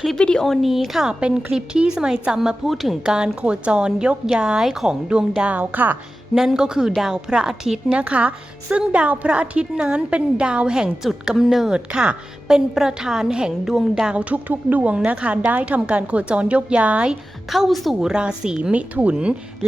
คลิปวิดีโอนี้ค่ะ เป็นคลิปที่สมัยจำมาพูดถึงการโคจรยกย้ายของดวงดาวค่ะ นั่นก็คือดาวพระอาทิตย์นะคะ ซึ่งดาวพระอาทิตย์นั้นเป็นดาวแห่งจุดกำเนิดค่ะ เป็นประธานแห่งดวงดาวทุกๆ ดวงนะคะ ได้ทำการโคจรยกย้าย เข้าสู่ราศีมิถุน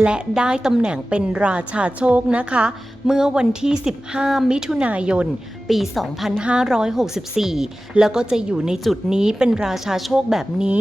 และได้ตำแหน่งเป็นราชาโชคนะคะ เมื่อวันที่ 15 มิถุนายน ปี 2564 แล้วก็จะอยู่ในจุดนี้เป็นราชาโชคแบบนี้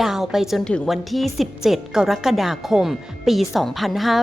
ยาวไปจนถึงวันที่ 17 กรกฎาคม ปี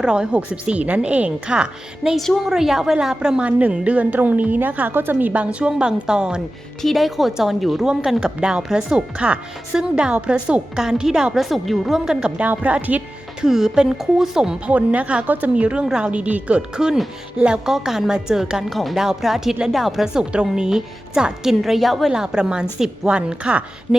2564 นั่นเองค่ะ ในช่วงระยะเวลาประมาณ 1 เดือนตรงนี้นะคะ ก็จะมีบางช่วงบางตอน ที่ได้โคจรอยู่ร่วมกันกับดาวพระศุกร์ค่ะ ซึ่งดาวพระศุกร์การที่ดาวพระศุกร์อยู่ร่วมกันกับดาวพระอาทิตย์ถือเป็นคู่สมพลนะคะ ก็จะมีเรื่องราวดีๆ เกิดขึ้น แล้วก็การมาเจอกันของดาวพระอาทิตย์และดาวพระศุกร์ตรงนี้ จะกินระยะเวลาประมาณ 10 วันค่ะ ใน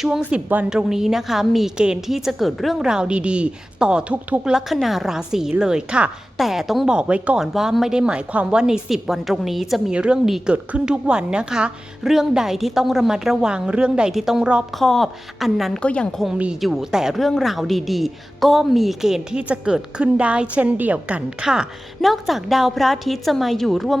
ช่วง 10 วันตรงนี้นะคะ มีเกณฑ์ที่จะเกิดเรื่องราวดีๆ ต่อทุกๆ ลัคนาราศีเลยค่ะ แต่ต้องบอกไว้ก่อนว่าไม่ได้หมายความว่าใน 10 วันตรงนี้จะมีเรื่องดีเกิดขึ้นทุกวันนะคะ เรื่องใดที่ต้องระมัดระวัง เรื่องใดที่ต้องรอบคอบ อันนั้นก็ยังคงมีอยู่แต่เรื่องราวดีๆ ก็มีเกณฑ์ที่จะเกิดขึ้นได้เช่นเดียวกันค่ะ นอกจากดาวพระอาทิตย์จะมาอยู่ร่วม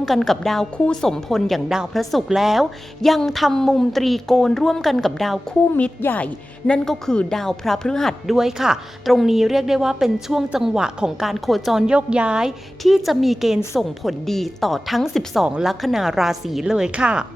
กันกับดาวคู่สมพลอย่างดาวพระศุกร์แล้ว ยังทำมุมตรีโกณร่วมกันกับดาวคู่มิตรใหญ่ นั่นก็คือดาวพระพฤหัสด้วยค่ะ ตรงนี้เรียกได้ว่าเป็นช่วงจังหวะของการโคจรโยกย้าย ที่จะมีเกณฑ์ส่งผลดีต่อทั้ง 12 ลัคนาราศีเลยค่ะ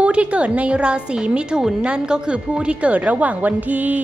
ผู้ที่เกิดในราศีมิถุนนั่นก็คือผู้ที่เกิดระหว่างวันที่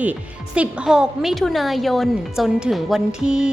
16 มิถุนายน จนถึงวันที่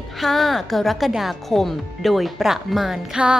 15 กรกฎาคม โดยประมาณค่ะ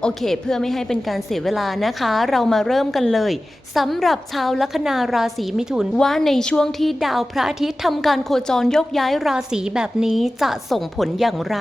โอเค เพื่อไม่ให้เป็นการเสียเวลานะคะ เรามาเริ่มกันเลยสำหรับชาวลัคนาราศีมิถุนว่าในช่วงที่ดาวพระอาทิตย์ทำการโคจรยกย้ายราศีแบบนี้จะส่งผลอย่างไร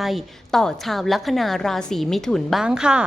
ต่อชาวลัคนาราศีมิถุนบ้างค่ะ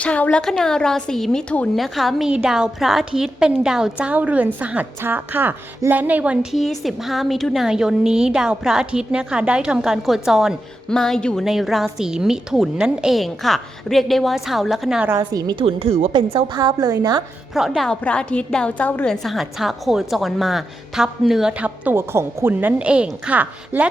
ชาวลัคนาราศีมิถุนนะคะ มีดาวพระอาทิตย์เป็นดาวเจ้าเรือนสหัชชะค่ะ และในวันที่ 15 มิถุนายนนี้ ดาวพระอาทิตย์นะคะ ได้ทำการโคจรมาอยู่ในราศีมิถุนนั่นเองค่ะ เรียกได้ว่าชาวลัคนาราศีมิถุนถือว่าเป็นเจ้าภาพเลยนะ เพราะดาวพระอาทิตย์ดาวเจ้าเรือนสหัชชะโคจรมา ทับเนื้อทับตัวของคุณนั่นเองค่ะ และ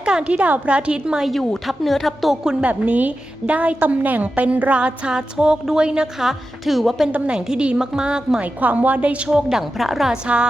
การที่ดาวพระอาทิตย์มาอยู่ทับเนื้อทับตัวคุณแบบนี้ ได้ตำแหน่งเป็นราชาโชคด้วยนะคะ ถือว่าเป็นตำแหน่งที่ดีมากๆ หมายความว่าได้โชคดั่งพระราชา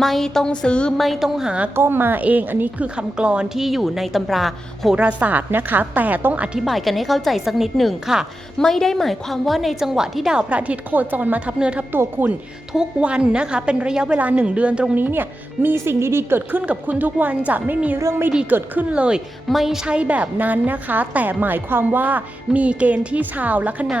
ไม่ต้องซื้อไม่ต้องหาก็มาเอง อันนี้คือคำกลอนที่อยู่ในตำราโหราศาสตร์นะคะ แต่ต้องอธิบายกันให้เข้าใจสักนิดหนึ่งค่ะ ไม่ได้หมายความว่าในจังหวะที่ดาวพระอาทิตย์โคจรมาทับเนื้อทับตัวคุณ ทุกวันนะคะ เป็นระยะเวลาหนึ่งเดือนตรงนี้เนี่ยมีสิ่งดีๆเกิดขึ้นกับคุณทุกวันจะไม่มีเรื่องไม่ดีเกิดขึ้นเลย ไม่ใช่แบบนั้นนะคะ แต่หมายความว่ามีเกณฑ์ที่ชาวลัคนา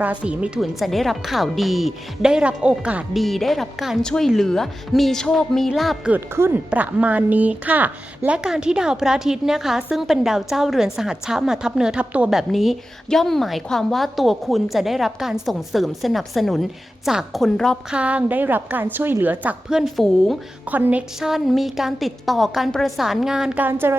ราศีมิถุนจะได้รับข่าวดี ได้รับโอกาสดี ได้รับการช่วยเหลือ มีโชคมีลาบเกิดขึ้นประมาณนี้ค่ะ และการที่ดาวพระอาทิตย์นะคะ ซึ่งเป็นดาวเจ้าเรือนสหัชชะมาทับเนื้อทับตัวแบบนี้ ย่อมหมายความว่าตัวคุณจะได้รับการส่งเสริมสนับสนุน จากคนรอบข้างได้รับการช่วยเหลือจากเพื่อนฝูงคอนเน็กชันมีการติดต่อการประสานงานการเจร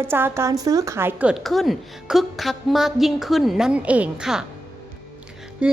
จาการซื้อขายเกิดขึ้น คึกคักมากยิ่งขึ้นนั่นเองค่ะ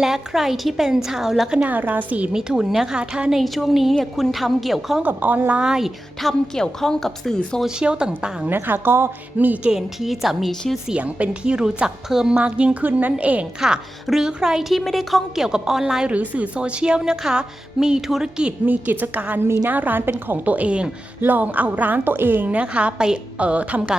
และใครที่เป็นชาวลัคนาราศีมิถุนนะคะ ถ้าในช่วงนี้เนี่ยคุณทำเกี่ยวข้องกับออนไลน์ทำเกี่ยวข้องกับสื่อโซเชียลต่างๆนะคะ ก็มีเกณฑ์ที่จะมีชื่อเสียงเป็นที่รู้จักเพิ่มมากยิ่งขึ้นนั่นเองค่ะ หรือใครที่ไม่ได้ข้องเกี่ยวกับออนไลน์หรือสื่อโซเชียลนะคะ มีธุรกิจมีกิจการมีหน้าร้านเป็นของตัวเอง ลองเอาร้านตัวเองนะคะ ไปเอ่อทำกา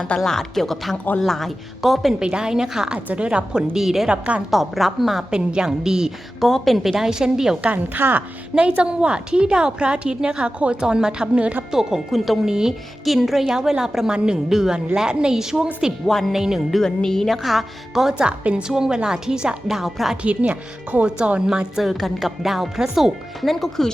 รตลาดเกี่ยวกับทางออนไลน์ ก็เป็นไปได้นะคะ อาจจะได้รับผลดีได้รับการตอบรับมาเป็นอย่างอย่างดี ก็เป็นไปได้เช่นเดียวกันค่ะ ในจังหวะที่ดาวพระอาทิตย์นะคะ โคจรมาทับเนื้อทับตัวของคุณตรงนี้ กินระยะเวลาประมาณ 1 เดือน และในช่วง 10 วันใน 1 เดือนนี้นะคะ ก็จะเป็นช่วงเวลาที่จะดาวพระอาทิตย์เนี่ยโคจรมาเจอกันกับดาวพระศุกร์นั่นก็คือ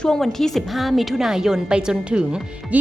ช่วงวันที่ 15 มิถุนายนไปจนถึง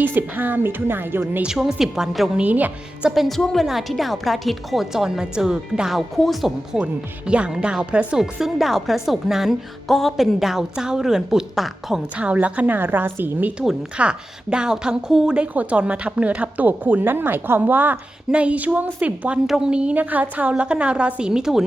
25 มิถุนายนในช่วง 10 วันตรงนี้เนี่ยจะเป็นช่วงเวลาที่ดาวพระอาทิตย์โคจรมาเจอดาวคู่สมพล อย่างดาวพระศุกร์ซึ่งดาวพระศุกร์นั้น ก็เป็นดาวเจ้าเรือนปุตตะของชาวลัคนาราศีมิถุนค่ะ ดาวทั้งคู่ได้โคจรมาทับเนื้อทับตัวคุณนั่นหมายความว่า ในช่วง 10 วันตรงนี้นะคะ ชาวลัคนาราศีมิถุน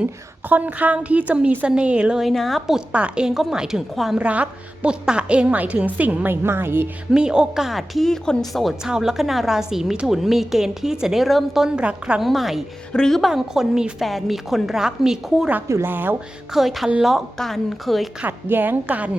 ค่อนข้างที่จะมีเสน่ห์เลยนะ ปุตตะเองก็หมายถึงความรัก ปุตตะเองหมายถึงสิ่งใหม่ ๆ มีโอกาสที่คนโสดชาวลัคนาราศีมิถุน มีเกณฑ์ที่จะได้เริ่มต้นรักครั้งใหม่ หรือบางคนมีแฟนมีคนรักมีคู่รักอยู่แล้ว เคยทะเลาะาะกันเคยขัดแย้งกัน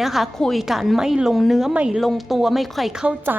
นะคะ คุยกันไม่ลงเนื้อไม่ลงตัวไม่ค่อยเข้าใจ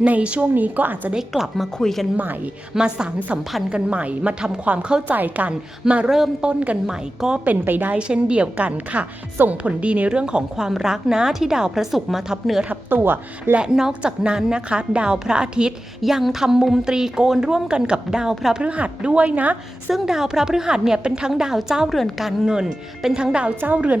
ในช่วงนี้ก็อาจจะได้กลับมาคุยกันใหม่ มาสานสัมพันธ์กันใหม่ มาทำความเข้าใจกัน มาเริ่มต้นกันใหม่ ก็เป็นไปได้เช่นเดียวกันค่ะ ส่งผลดีในเรื่องของความรักนะที่ดาวพระศุกร์มาทับเนื้อทับตัว และนอกจากนั้นนะคะ ดาวพระอาทิตย์ ยังทำมุมตรีโกณร่วมกันกับดาวพระพฤหัสด้วยนะ ซึ่งดาวพระพฤหัสเนี่ยเป็นทั้งดาวเจ้าเรือนการเงิน เป็นทั้งดาวเจ้าเรือน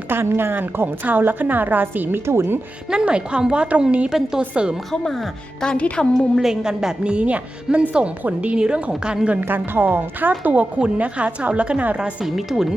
การงานของชาวลัคนาราศีมิถุน นั่นหมายความว่าตรงนี้เป็นตัวเสริมเข้ามา การที่ทำมุมเล็งกันแบบนี้เนี่ยมันส่งผลดีในเรื่องของการเงินการทอง ถ้าตัวคุณนะคะ ชาวลัคนาราศีมิถุน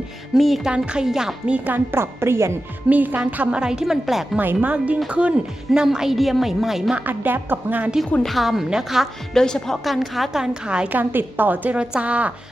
มีการขยับมีการปรับเปลี่ยน มีการทำอะไรที่มันแปลกใหม่มากยิ่งขึ้นนำไอเดียใหม่ ๆ มาอัดแอปกับงานที่คุณทำนะคะ โดยเฉพาะการค้าการขายการติดต่อเจรจา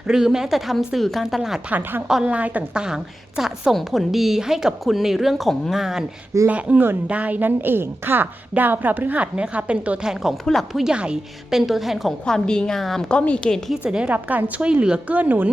หรือแม้แต่ทำสื่อการตลาดผ่านทางออนไลน์ต่างๆ จะส่งผลดีให้กับคุณในเรื่องของงาน และเงินได้นั่นเองค่ะ ดาวพระพฤหัสนะคะเป็นตัวแทนของผู้หลักผู้ใหญ่ เป็นตัวแทนของความดีงาม ก็มีเกณฑ์ที่จะได้รับการช่วยเหลือเกื้อหนุน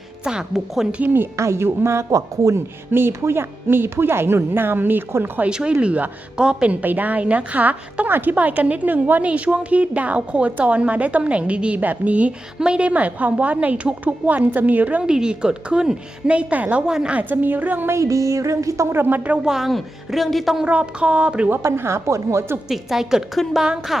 จากบุคคลที่มีอายุมากกว่าคุณ มีผู้มีผู้ใหญ่หนุนนำมีคนคอยช่วยเหลือก็เป็นไปได้นะคะ ต้องอธิบายกันนิดนึงว่าในช่วงที่ดาวโคจรมาได้ตำแหน่งดีๆ แบบนี้ ไม่ได้หมายความว่าในทุกๆวันจะมีเรื่องดีๆ เกิดขึ้น ในแต่ละวันอาจจะมีเรื่องไม่ดี เรื่องที่ต้องระมัดระวัง เรื่องที่ต้องรอบคอบ หรือว่าปัญหาปวดหัวจุกจิกใจเกิดขึ้นบ้างค่ะ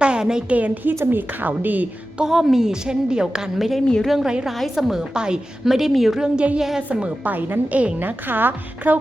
แต่ในเกณฑ์ที่จะมีข่าวดี ก็มีเช่นเดียวกัน ไม่ได้มีเรื่องร้ายๆเสมอไป ไม่ได้มีเรื่องแย่ๆเสมอไปนั่นเองนะคะ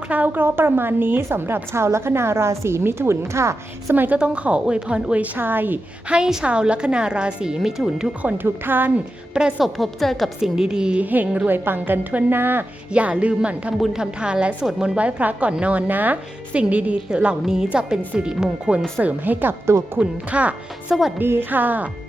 คร่าวๆก็ประมาณนี้สำหรับชาวลัคนาราศีมิถุนค่ะ สมัยก็ต้องขออวยพรอวยชัย ให้ชาวลัคนาราศีมิถุนทุกคนทุกท่าน ประสบพบเจอกับสิ่งดีๆเฮงรวยปังกันทั่วหน้า อย่าลืมหมั่นทำบุญทำทานและสวดมนต์ไหว้พระก่อนนอนนะ สิ่งดีๆ เหล่านี้จะเป็นสิริมงคลเสริมให้กับตัวคุณค่ะ สวัสดีค่ะ